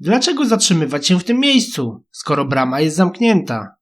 Dlaczego zatrzymywać się w tym miejscu, skoro brama jest zamknięta?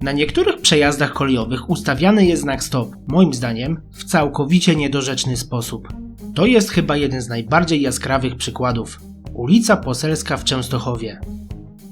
Na niektórych przejazdach kolejowych ustawiany jest znak stop, moim zdaniem, w całkowicie niedorzeczny sposób. To jest chyba jeden z najbardziej jaskrawych przykładów. Ulica Poselska w Częstochowie.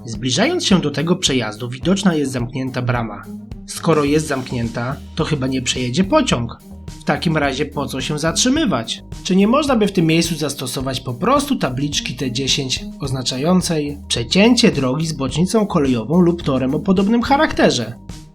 Zbliżając się do tego przejazdu, widoczna jest zamknięta brama. Skoro jest zamknięta, to chyba nie przejedzie pociąg. W takim razie po co się zatrzymywać? Czy nie można by w tym miejscu zastosować po prostu tabliczki T10 oznaczającej przecięcie drogi z bocznicą kolejową lub torem o podobnym charakterze?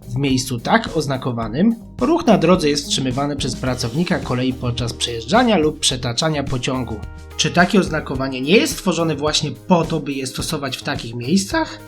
W miejscu tak oznakowanym ruch na drodze jest wstrzymywany przez pracownika kolei podczas przejeżdżania lub przetaczania pociągu. Czy takie oznakowanie nie jest stworzone właśnie po to, by je stosować w takich miejscach?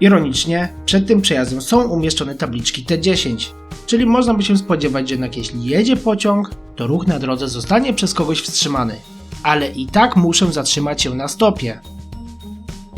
Ironicznie, przed tym przejazdem są umieszczone tabliczki T10, czyli można by się spodziewać, że jednak jeśli jedzie pociąg, to ruch na drodze zostanie przez kogoś wstrzymany. Ale i tak muszę zatrzymać się na stopie.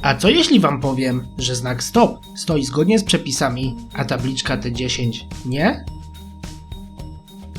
A co jeśli wam powiem, że znak stop stoi zgodnie z przepisami, a tabliczka T10 nie?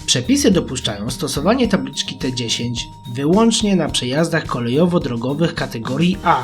Przepisy dopuszczają stosowanie tabliczki T10 wyłącznie na przejazdach kolejowo-drogowych kategorii A.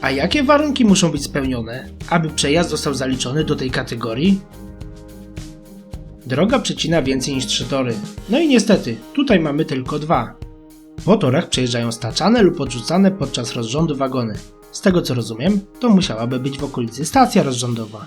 A jakie warunki muszą być spełnione, aby przejazd został zaliczony do tej kategorii? Droga przecina więcej niż trzy tory. No i niestety, tutaj mamy tylko dwa. Po torach przejeżdżają staczane lub odrzucane podczas rozrządu wagony. Z tego co rozumiem, to musiałaby być w okolicy stacja rozrządowa.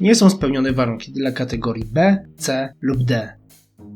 Nie są spełnione warunki dla kategorii B, C lub D.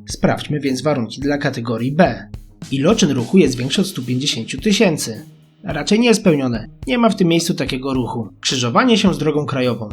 Sprawdźmy więc warunki dla kategorii B. Iloczyn ruchu jest większy od 150 tysięcy. Raczej nie spełnione. Nie ma w tym miejscu takiego ruchu. Krzyżowanie się z drogą krajową.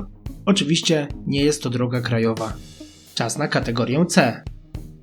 Oczywiście nie jest to droga krajowa. Czas na kategorię C.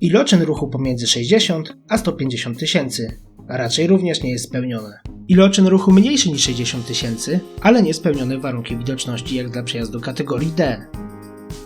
Iloczyn ruchu pomiędzy 60 a 150 tysięcy. Raczej również nie jest spełnione. Iloczyn ruchu mniejszy niż 60 tysięcy, ale nie spełnione warunki widoczności jak dla przejazdu kategorii D.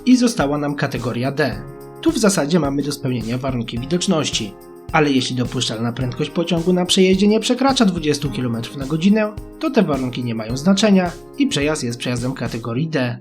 I została nam kategoria D. Tu w zasadzie mamy do spełnienia warunki widoczności, ale jeśli dopuszczalna prędkość pociągu na przejeździe nie przekracza 20 km na godzinę, to te warunki nie mają znaczenia i przejazd jest przejazdem kategorii D.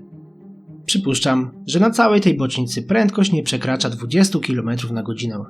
Przypuszczam, że na całej tej bocznicy prędkość nie przekracza 20 km na godzinę.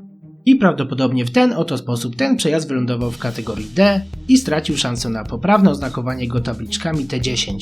I prawdopodobnie w ten oto sposób ten przejazd wylądował w kategorii D i stracił szansę na poprawne oznakowanie go tabliczkami T10.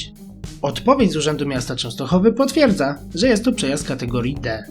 Odpowiedź z Urzędu Miasta Częstochowy potwierdza, że jest to przejazd kategorii D.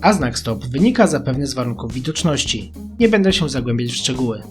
A znak stop wynika zapewne z warunków widoczności. Nie będę się zagłębiać w szczegóły.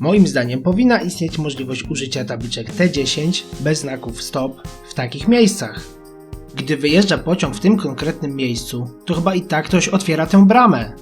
Moim zdaniem powinna istnieć możliwość użycia tabliczek T10 bez znaków stop w takich miejscach. Gdy wyjeżdża pociąg w tym konkretnym miejscu, to chyba i tak ktoś otwiera tę bramę.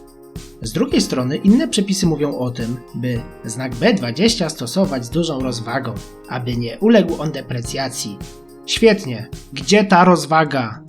Z drugiej strony inne przepisy mówią o tym, by znak B20 stosować z dużą rozwagą, aby nie uległ on deprecjacji. Świetnie, gdzie ta rozwaga?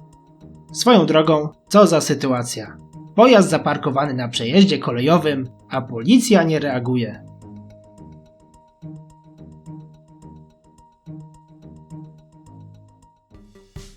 Swoją drogą, co za sytuacja. Pojazd zaparkowany na przejeździe kolejowym, a policja nie reaguje.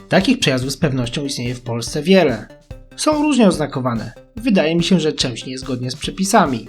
Takich przejazdów z pewnością istnieje w Polsce wiele. Są różnie oznakowane. Wydaje mi się, że część niezgodnie z przepisami.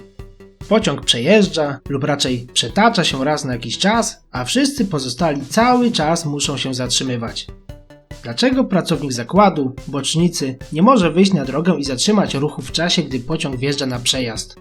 Pociąg przejeżdża lub raczej przetacza się raz na jakiś czas, a wszyscy pozostali cały czas muszą się zatrzymywać. Dlaczego pracownik zakładu, bocznicy, nie może wyjść na drogę i zatrzymać ruchu w czasie, gdy pociąg wjeżdża na przejazd?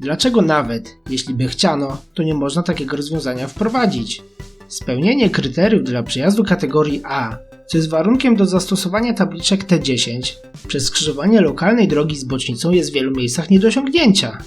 Dlaczego nawet, jeśli by chciano, to nie można takiego rozwiązania wprowadzić? Spełnienie kryteriów dla przejazdu kategorii A, co jest warunkiem do zastosowania tabliczek T10, przez skrzyżowanie lokalnej drogi z bocznicą jest w wielu miejscach nie do osiągnięcia.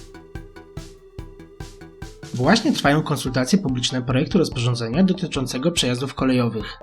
Właśnie trwają konsultacje publiczne projektu rozporządzenia dotyczącego przejazdów kolejowych.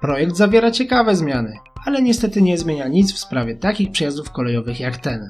Projekt zawiera ciekawe zmiany, ale niestety nie zmienia nic w sprawie takich przejazdów kolejowych jak ten.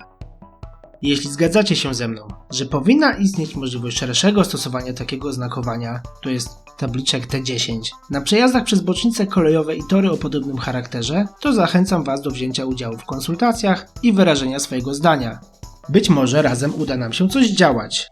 Jeśli zgadzacie się ze mną, że powinna istnieć możliwość szerszego stosowania takiego oznakowania, to jest tabliczek T10, na przejazdach przez bocznice kolejowe i tory o podobnym charakterze, to zachęcam Was do wzięcia udziału w konsultacjach i wyrażenia swojego zdania. Być może razem uda nam się coś działać.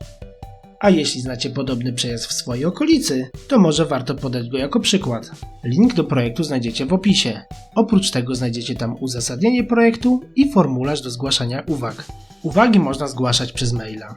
A jeśli znacie podobny przejazd w swojej okolicy, to może warto podać go jako przykład. Link do projektu znajdziecie w opisie. Oprócz tego znajdziecie tam uzasadnienie projektu i formularz do zgłaszania uwag. Uwagi można zgłaszać przez maila.